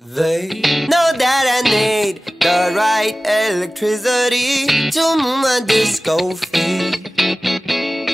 They know that I need the right electricity to move my disco feet.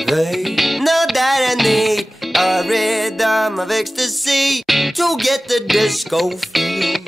They know that I need a rhythm of ecstasy to get the disco feel.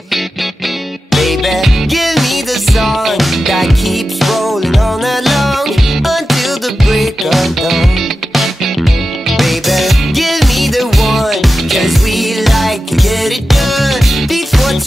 Baby, give me the song that keeps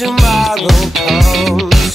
tomorrow comes.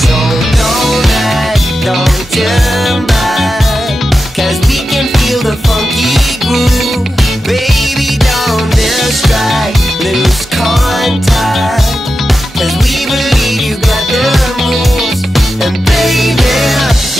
So don't act, don't turn back, cause we can feel the funky groove. Baby, don't distract, lose contact, cause we believe you got the moves. And baby,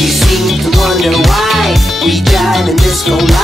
you seem to wonder why we drive in disco light.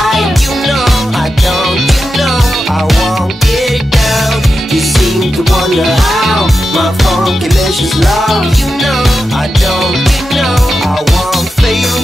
Licious love. You know I don't, you know I won't fail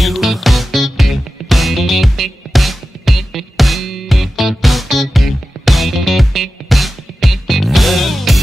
you.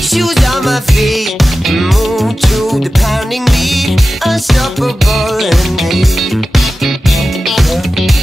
Shoes on my feet, move to the pounding beat, unstoppable and indeed.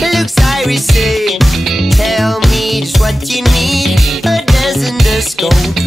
Looks irisy, tell me just what you need, a dancing disco dream.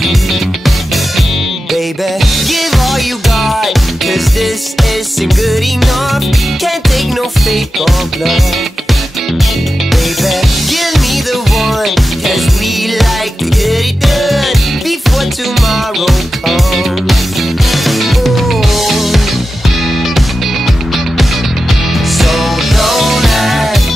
Good enough, can't take no fake or bluff.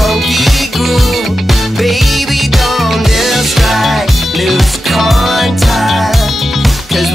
funky groove. Baby, don't Lose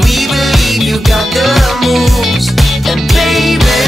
we believe you got the moves. And baby,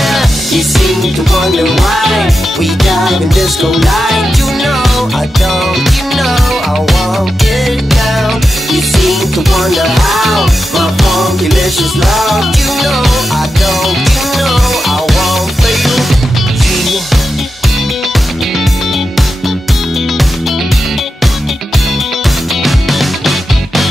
you seem to wonder why We dive in disco light You know, I don't, you know.